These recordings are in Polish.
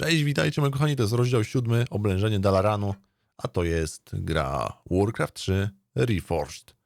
Cześć, witajcie moi kochani, to jest rozdział siódmy, oblężenie Dalaranu, a to jest gra Warcraft 3 Reforged.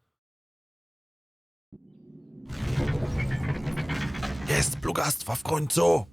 Jest plugastwa w końcu!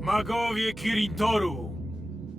Magowie Kirintoru!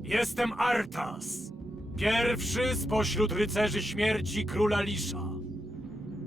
Jestem Artas, pierwszy spośród rycerzy śmierci króla Lisza.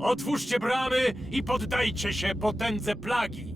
Otwórzcie bramy i poddajcie się potędze plagi.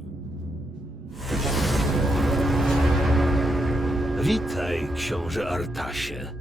Witaj, książę Artasie.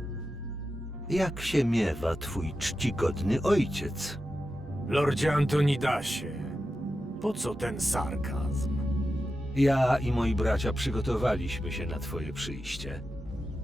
Jak się miewa twój czcigodny ojciec? Lordzie Antonidasie, po co ten sarkazm? Ja i moi bracia przygotowaliśmy się na twoje przyjście.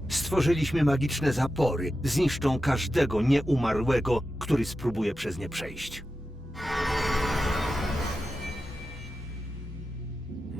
Stworzyliśmy magiczne zapory, zniszczą każdego nieumarłego, który spróbuje przez nie przejść.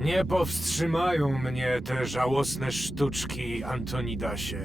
Nie powstrzymają mnie te żałosne sztuczki, Antonidasie.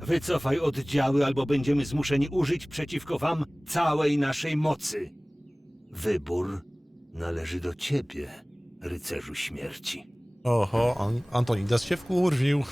Wycofaj oddziały, albo będziemy zmuszeni użyć przeciwko wam całej naszej mocy. Wybór należy do ciebie, rycerzu śmierci. Oho, An Antonidas się wkurwił.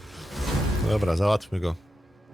Dobra, załatwmy go.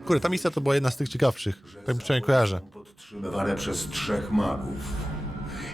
Kurde, ta misja to była jedna z tych ciekawszych, tak przynajmniej kojarzę. podtrzymywane przez trzech magów.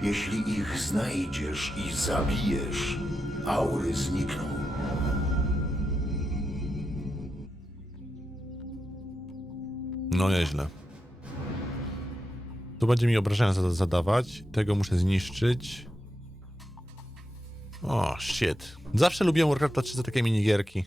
Jeśli ich znajdziesz i zabijesz, aury znikną. No nieźle. Tu będzie mi obrażenia zada- zadawać. Tego muszę zniszczyć. O, shit. Zawsze lubiłem Warcrafta 3 za takie minigierki.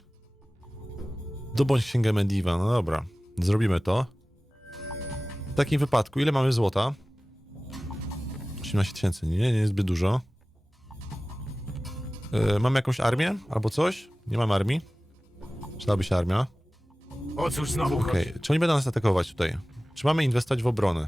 Dobądź księgę Mediva. No dobra. Zrobimy to. W takim wypadku, ile mamy złota? 18 tysięcy. Nie, nie jest zbyt dużo. Yy, mamy jakąś armię? Albo coś? Nie mam armii. Przydałaby się armia. O cóż znowu Okej, chodzi? czy oni będą nas atakować tutaj? Czy mamy inwestować w obronę?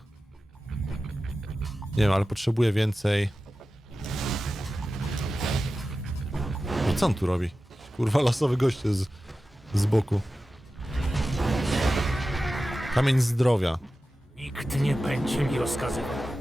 Nie wiem, ale potrzebuję więcej. No co on tu robi? Kurwa, losowy goście z, z boku. Kamień zdrowia. Nikt nie będzie mi rozkazywał.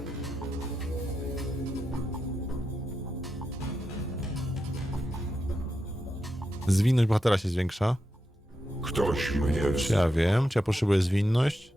Zwinność bohatera się zwiększa. Ktoś mnie Czy ja wiem? Czy ja potrzebuję zwinność?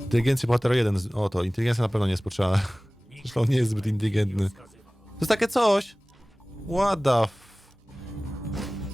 Inteligencja bohatera 1. z- O to, inteligencja na pewno nie jest potrzebna. Zresztą nie jest zbyt inteligentny. To jest takie coś. What the f...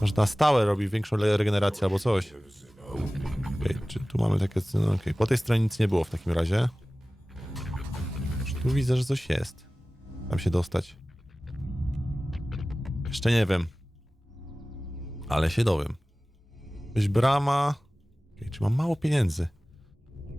Może na stałe robi większą regenerację albo coś. Okej, czy tu mamy takie... No, okej. Po tej stronie nic nie było w takim razie. Tu widzę, że coś jest. Tam się dostać. Jeszcze nie wiem. Ale się dowiem. Jakaś brama. Okej, czy mam mało pieniędzy?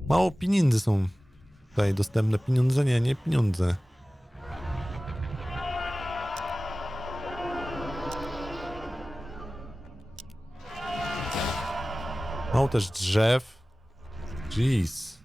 Mało pieniędzy są tutaj dostępne. Pieniądze? Nie, nie pieniądze. Mało też drzew. Jeez.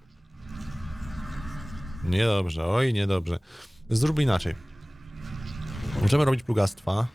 Niedobrze, oj, niedobrze. Zróbmy inaczej. Możemy robić plugastwa.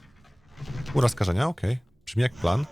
Ura skażenia, okej. Brzmi jak plan.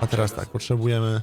A teraz tak, potrzebujemy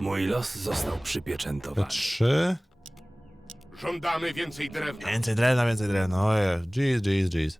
Mój los został przypieczętowany. trzy. Żądamy więcej drewna. Więcej drewna, więcej drewna. Ojej, jeez, jeez, jeez.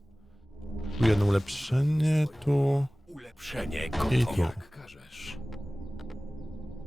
Tu jedno ulepszenie, tu... Ulepszenie I gotowe. tu. Jak każesz.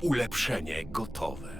Ulepszenie gotowe.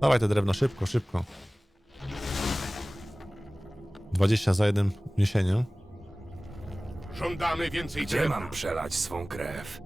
Dawaj te drewno, szybko, szybko. 20 za jednym uniesieniem. Żądamy więcej Gdzie mam przelać swą krew?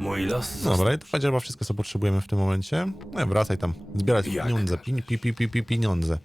Mój los. Dobra, i to będzie chyba wszystko, co potrzebujemy w tym momencie. No, wracaj tam, zbierać Jak pieniądze, pi, pi, pi, pi, pi, pieniądze.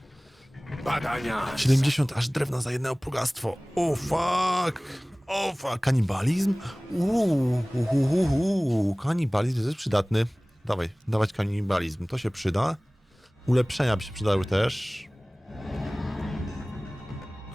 Badania. 70 aż drewna za jedno plugastwo. O fuck! O fuck! Kanibalizm? Uuu, uuu, kanibalizm jest przydatny. Dawaj, dawać kanibalizm, to się przyda. Ulepszenia by się przydały też.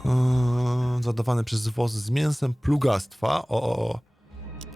Eee, zadawane przez woz z mięsem plugastwa. O, o, o.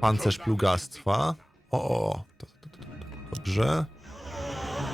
Pancerz plugastwa. O, o. To, to, to, to, to. Dobrze.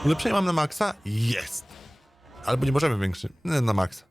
Ulepszenie mam na maksa? Jest! Albo nie możemy większy. Na maksa.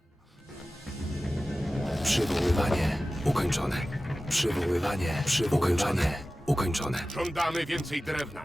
Przywoływanie ukończone. Przywoływanie, przywoływanie ukończone. Żądamy więcej drewna.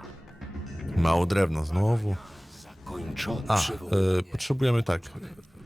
Mało drewno znowu. Kończony A, y, potrzebujemy tak.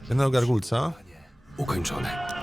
Jednego gargulca. Ukończone.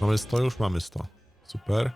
Mamy 100 już? Mamy 100. Super.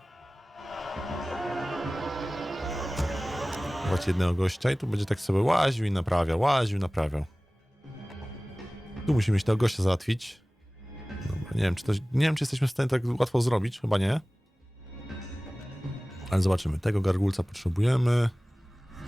Dawać jednego gościa i tu będzie tak sobie łaził i naprawiał, łaził, naprawiał. Tu musimy się tego gościa załatwić. Dobra, nie wiem, czy to, nie wiem, czy jesteśmy w stanie tak łatwo zrobić, chyba nie. Ale zobaczymy. Tego gargulca potrzebujemy.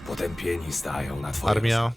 Potępieni stają na twoje Armia.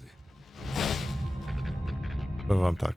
Powiem wam tak.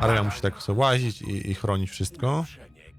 Armia musi tak sobie łazić i, i chronić wszystko.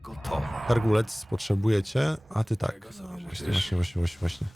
Gotowe. Gargulec potrzebujecie, a ty tak. Właśnie, właśnie, właśnie, właśnie. właśnie.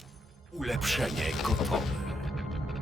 Ulepszenie gotowe.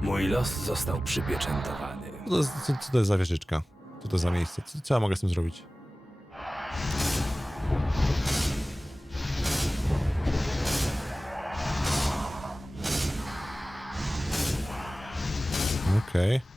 Mój los został przypieczętowany. Co to, jest, co, co to jest za wieżyczka? Co to za miejsce? Co, co ja mogę z tym zrobić? Okej.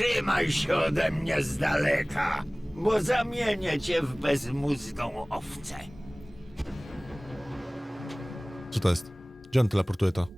Trzymaj się ode mnie z daleka, bo zamienię cię w bezmózgą owcę. Co to jest? Gdzie on teleportuje to?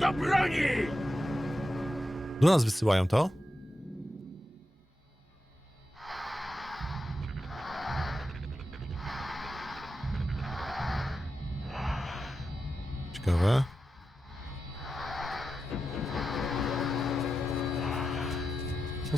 Do broni! Do nas wysyłają to?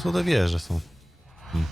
Te wieże są. Hmm.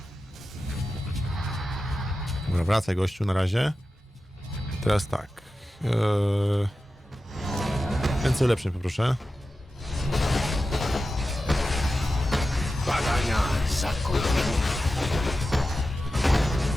Dobra, wracaj gościu na razie. Teraz tak. Eee... Więcej ulepszeń poproszę. Badania.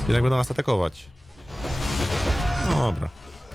Jednak będą nas atakować. No dobra.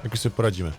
Jakoś sobie poradzimy.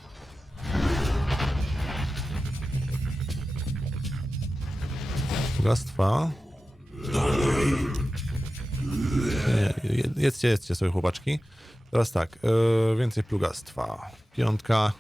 Bogactwa. Nie, jedzcie, jedzcie sobie chłopaczki. Teraz tak, yy, więcej plugastwa. Piątka.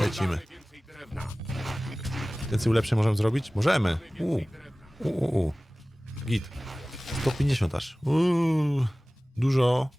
Lecimy. Więcej ulepszeń możemy zrobić? Możemy. U. U, u, u. Git. 150 aż. Dużo.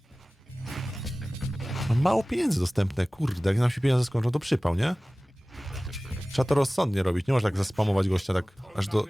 Mam mało pieniędzy dostępne, kurde. Jak nam się pieniądze skończą, to przypał, nie? Trzeba to rozsądnie robić. Nie można tak zaspamować gościa tak aż do,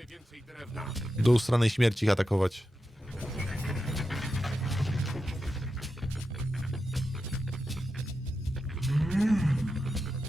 do ustranej śmierci ich atakować.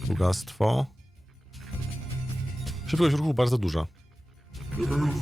Bogactwo. Szybkość ruchu bardzo duża.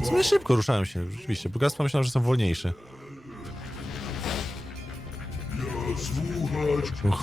Sumie szybko ruszają się, rzeczywiście. Bogactwa myślałem, że są wolniejsze.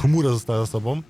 Chmura została za sobą.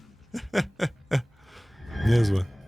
Niezłe.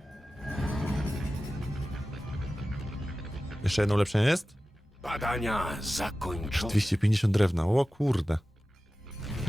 Jeszcze jedno ulepszenie jest? Badania zakończone. 250 drewna. O kurde.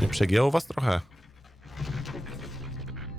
Nie przegięło was trochę?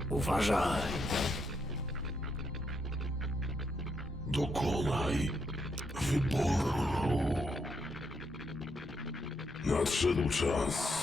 Uważaj. Dokonaj wyboru. Nadszedł czas.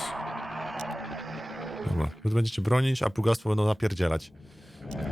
Dobra, wy będziecie bronić, a plugastwo będą napierdzielać.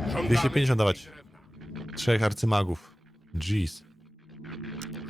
Żądamy 250 dawać. Trzech arcymagów. Jeez.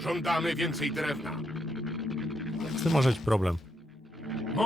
Żądamy więcej drewna. Z tym może być problem.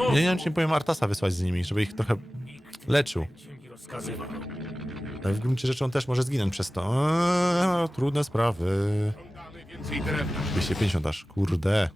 Ja nie wiem, czy nie powiem Artasa wysłać z nimi, żeby ich trochę leczył. Rozkazywał. Ale w gruncie rzeczy on też może zginąć przez to. Eee, trudne sprawy. Żądamy więcej drewna. 250 aż, kurde.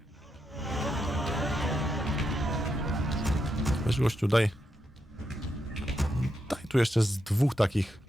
Weź gościu, daj. Daj tu jeszcze z dwóch takich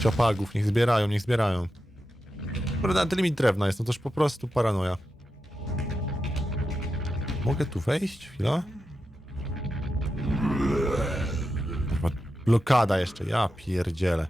ciopagów, niech zbierają, niech zbierają. Kurde, ten limit drewna jest, no toż po prostu paranoja. Mogę tu wejść? Chwila. Kurwa, Blokada jeszcze, ja pierdzielę.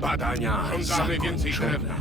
Badania Żądamy więcej drewna.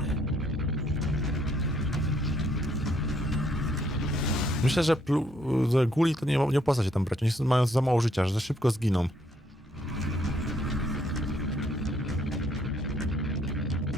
Myślę, że, plu- że guli to nie, nie opłaca się tam brać. Oni są- mają za mało życia, że szybko zginą.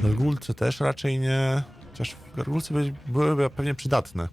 Gargulce też raczej nie. Chociaż gargulce by, byłyby pewnie przydatne.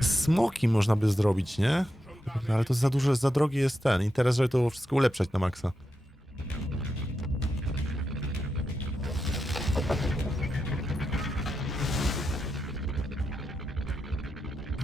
Smoki można by zrobić, nie? Ale to za dużo, za drogi jest ten interes, żeby to wszystko ulepszać na maksa.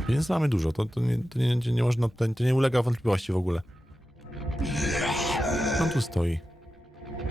Pieniędzy mamy dużo, to, to, nie, to, nie, nie można, to nie ulega wątpliwości w ogóle. On tu stoi.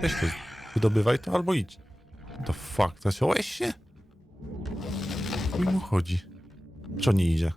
Weź to, wydobywaj to albo idź. The fuck, zaciąłeś się? Mu chodzi. On nie idzie?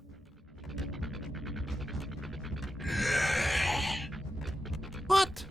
What?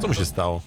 Co mu się stało?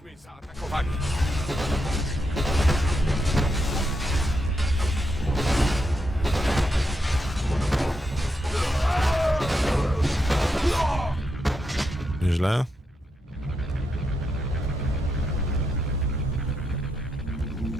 Nieźle.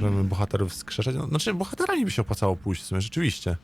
Możemy bohaterów wskrzeszać. No, znaczy, bohaterami by się opłacało pójść w sumie, rzeczywiście.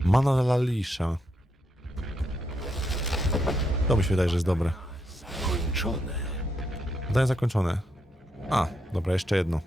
Mana la Lisza. To mi się wydaje, że jest dobre. Kończone. Zadanie zakończone. A, dobra, jeszcze jedno.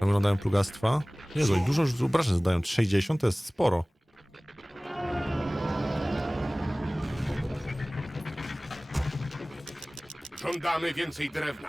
Wyglądają plugastwa. Jezu, i dużo już obrażeń zadają. 60 to jest sporo. Żądamy więcej drewna.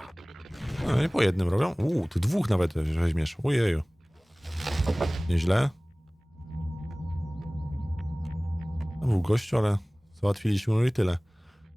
No i po jednym robią. Uuu, ty dwóch nawet weźmiesz. Ojeju. Nieźle. To był gościu, ale załatwiliśmy mu i tyle.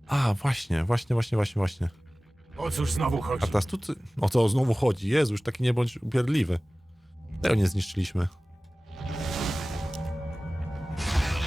A, właśnie, właśnie, właśnie, właśnie, właśnie. O cóż znowu A chodzi? teraz tu... Ty... O co znowu chodzi? Jezu, już taki nie bądź upierdliwy. Tego nie zniszczyliśmy.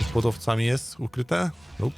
Z pod owcami jest ukryte? Lub.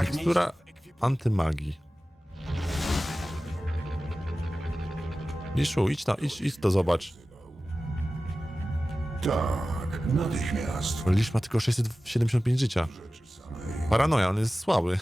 Mikstura antymagii. Liszu, idź, na, idź, idź to zobacz. Tak, natychmiast. Lisz ma tylko 675 życia. Paranoja, on jest słaby.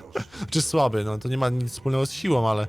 Czy słaby, no to nie ma nic wspólnego z siłą, ale...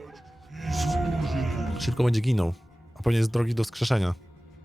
Szybko będzie ginął. A pewnie jest drogi do skrzeszenia.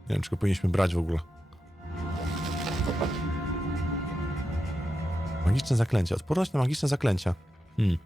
Nie wiem, czy go powinniśmy brać w ogóle. Magiczne zaklęcia. Odporność na magiczne zaklęcia. Hmm.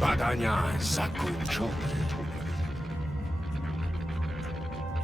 Badania zakończone.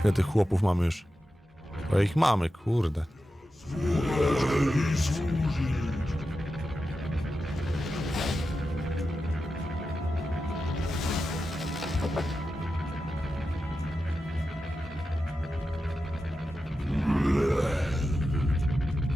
Ile tych chłopów mamy już? Ale ich mamy, kurde.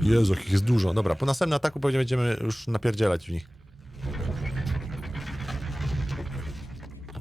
Jezu, jakich jest dużo. Dobra, po następnym ataku pewnie będziemy już napierdzielać w nich.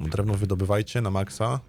Drewno wydobywajcie na maksa.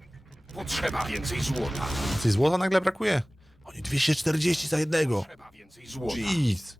Potrzeba więcej złota. Coś złota nagle brakuje? Oni 240 za jednego. Potrzeba więcej złota. Jeez.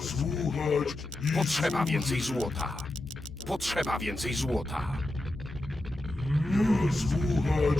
Słuchać Potrzeba więcej złota. Potrzeba więcej złota. słuchać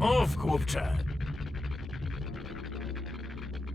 Mów, głupcze!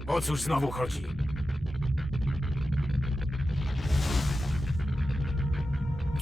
O cóż znowu chodzi?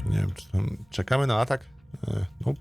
Nie wiem, czy tam czekamy na atak? E, nope.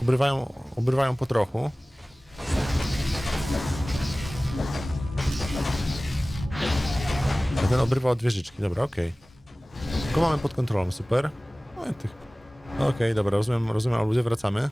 Obrywają, obrywają po trochu. A ten obrywa o dwie życzki, dobra, okej. Go mamy pod kontrolą, super. No i tych... Okej, dobra, rozumiem, rozumiem, aluzję, wracamy.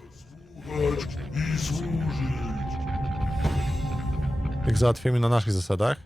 Jak załatwimy na naszych zasadach.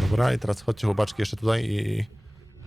Dobra, i teraz chodźcie chłopaczki jeszcze tutaj i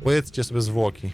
pojedzcie sobie zwłoki.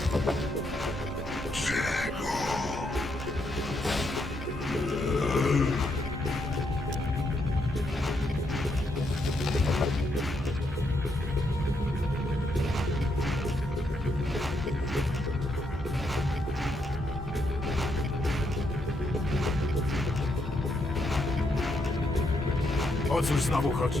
O cóż znowu chodzi?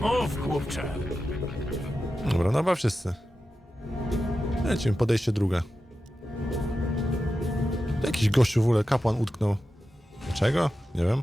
Mów, chłopcze. Dobra, no chyba wszyscy. Lecimy, podejście drugie. Jakiś gościu w ogóle, kapłan utknął. Dlaczego? Nie wiem.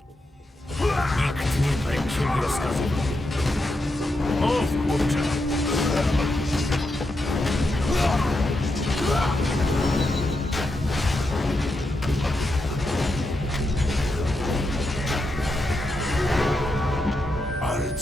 Nikt nie będzie mi rozkazywał. Mów, chłopcze.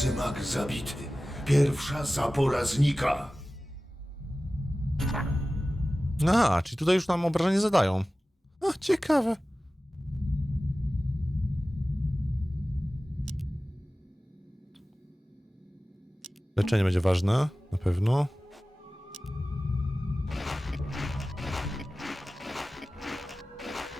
Arcymag zabity. Pierwsza zapora znika. Aha, czyli tutaj już nam obrażenie zadają. A, ciekawe. Leczenie będzie ważne, na pewno.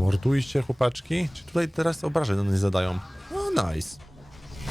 Mordujcie, chłopaczki. Czy tutaj teraz obrażeń no nie zadają? O, nice.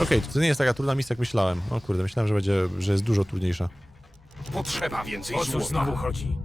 Okej, to nie jest taka trudna misja, jak myślałem. O kurde, myślałem, że będzie, że jest dużo trudniejsza. Potrzeba więcej O cóż złota. znowu chodzi?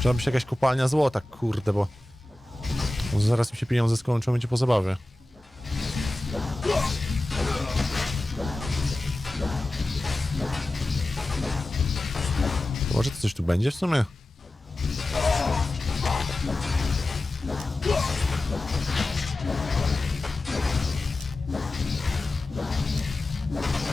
Trzeba być jakaś kopalnia złota, kurde, bo... bo zaraz mi się pieniądze skończą, będzie po zabawie. Może coś tu będzie w sumie?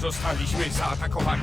Zostaliśmy zaatakowani.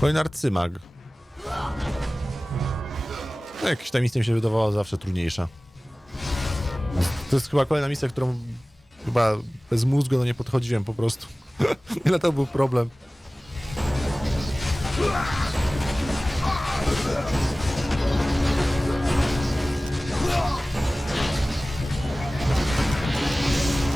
Kolejny arcymag. No, Jakaś ta misja mi się wydawała zawsze trudniejsza. To jest chyba kolejna misja, którą chyba bez mózgu no nie podchodziłem po prostu. Ile to był problem.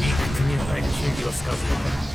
Nikt nie będzie mi rozkazywał.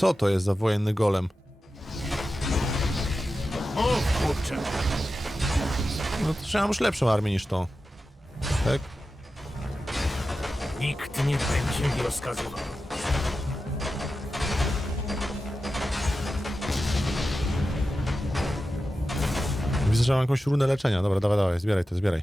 Co to jest za wojenny golem? Mów, chłopcze. No to trzeba już lepszą armię niż to. Tak? Nikt nie będzie mi rozkazywał. Widzę, że mam jakąś runę leczenia. Dobra, dawaj, dawaj, zbieraj to, zbieraj.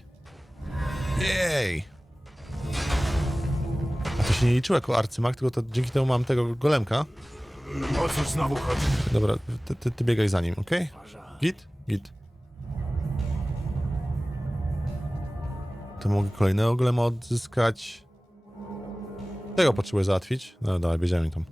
Jej! A to się nie liczyło jako arcymag, tylko to dzięki temu mam tego golemka. O cóż znowu chodzi? Dobra, ty, ty, ty biegaj za nim, okej? Git? Git. To mogę kolejnego golema odzyskać. Tego potrzebuję załatwić. No dawaj, bierzemy tam.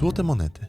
Złote monety.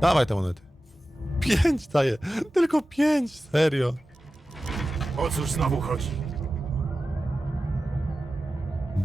Dawaj te monety. Pięć daję. Tylko pięć, serio. O cóż znowu chodzi?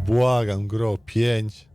Błagam, gro, pięć.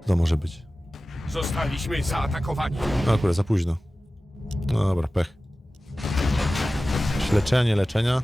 Co to może być? Zostaliśmy zaatakowani. No akurat za późno. No dobra, pech. Jakieś Leczenie, leczenia.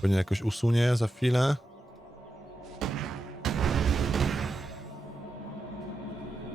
Pewnie jakoś usunie za chwilę.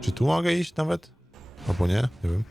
Czy tu mogę iść nawet? Albo nie, nie wiem.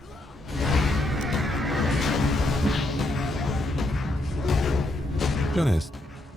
Gdzie on jest?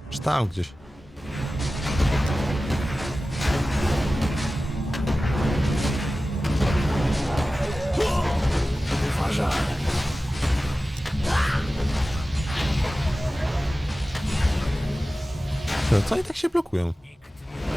Czy tam gdzieś? Co, co oni tak się blokują?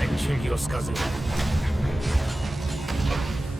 Będzie mi rozkazywał.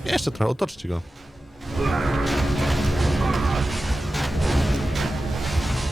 Jeszcze trochę, otoczcie go.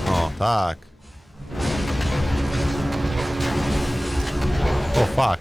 O, tak. O, fuck.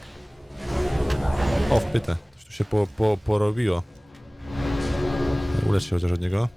O, wpytę. Coś tu się po, po, porobiło. Ulecz się chociaż od niego.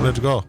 Ulecz go.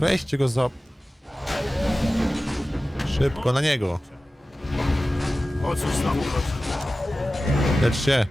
Weźcie go za... Szybko na niego. O cóż znowu chodzi? Lecz się.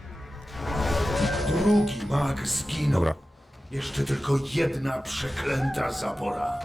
Drugi mag zginął. Dobra. Jeszcze tylko jedna przeklęta zapora.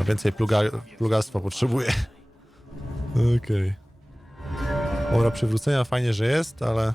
A więcej pluga, plugastwa potrzebuję. Okej. Ora przywrócenia, fajnie, że jest, ale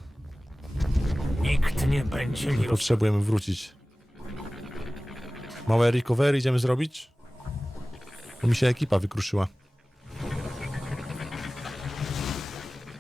Nikt nie będzie mi potrzebujemy wrócić. Małe recovery idziemy zrobić? Bo mi się ekipa wykruszyła.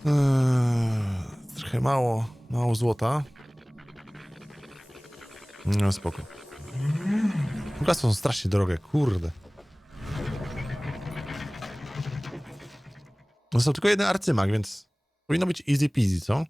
Eee, trochę mało, mało złota. No spoko. Plugastwa są strasznie drogie, kurde. Został tylko jeden arcymak, więc powinno być easy peasy, co?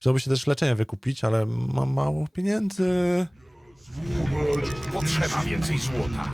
Chciałby się też leczenie wykupić, ale mam mało pieniędzy. Potrzeba więcej złota.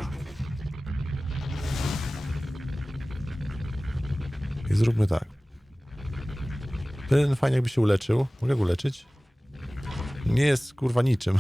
I zróbmy tak. Ten fajnie jakby się uleczył. Mogę go uleczyć? Nie jest kurwa niczym.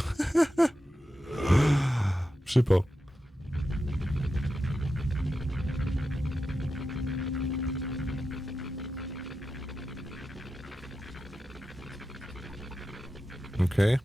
Przypał. Okej.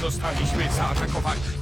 Zostaliśmy zaatakowani.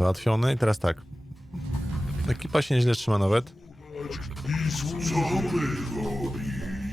Załatwiony. I teraz tak. Ekipa się nieźle trzyma nawet.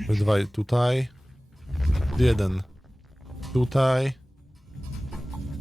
Wy Dwaj tutaj. Jeden tutaj.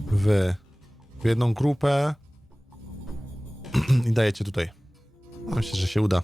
Wy w jedną grupę. I dajecie tutaj. Myślę, że się uda.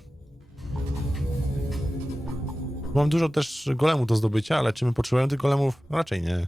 Mam dużo też golemów do zdobycia, ale czy my potrzebujemy tych golemów? Raczej nie.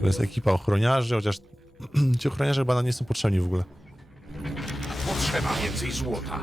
To jest ekipa ochroniarzy, chociaż ci ochroniarze chyba nie są potrzebni w ogóle. Potrzeba więcej złota.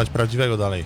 Brać prawdziwego dalej.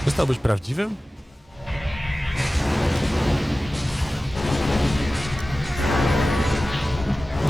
Przestał być prawdziwym?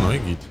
No i git.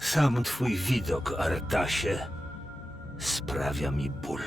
Sam twój widok, Artasie, sprawia mi ból.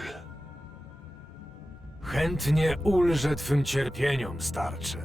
Chętnie ulżę twym cierpieniom, starcze.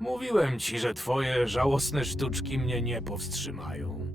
Mówiłem ci, że twoje żałosne sztuczki mnie nie powstrzymają.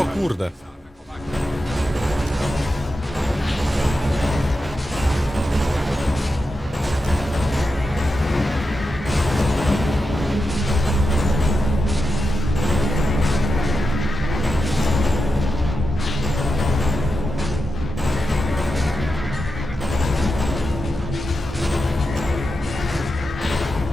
O kurde.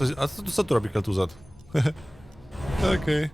Coś... A co, co tu robi Keltuzat? Okej.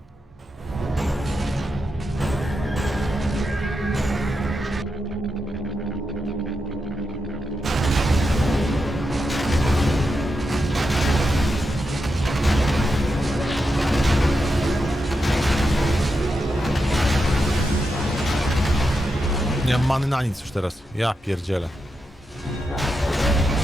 Nie mam many na nic już teraz. Ja pierdzielę.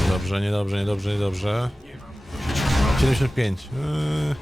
Dobrze, niedobrze, niedobrze, niedobrze. 75. Yy...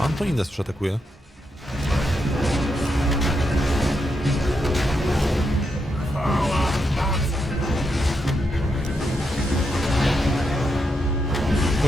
Antonin przeatakuje.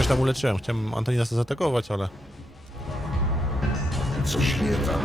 Tam uleczyłem. Chciałem Antonina zaatakować, ale... Coś nie tak.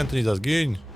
Antonina, zgiń!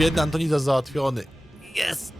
Biedny Antoniza załatwiony. Jest!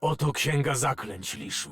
Oto księga zaklęć, Liszu.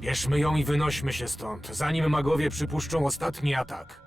Bierzmy ją i wynośmy się stąd, zanim magowie przypuszczą ostatni atak.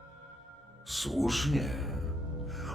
Słusznie.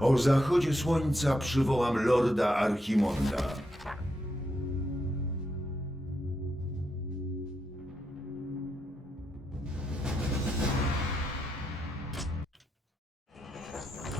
O zachodzie słońca przywołam lorda Archimonda.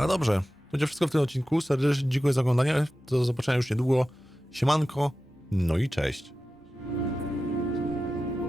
No dobrze, to będzie wszystko w tym odcinku. Serdecznie dziękuję za oglądanie. Do zobaczenia już niedługo. Siemanko, no i cześć.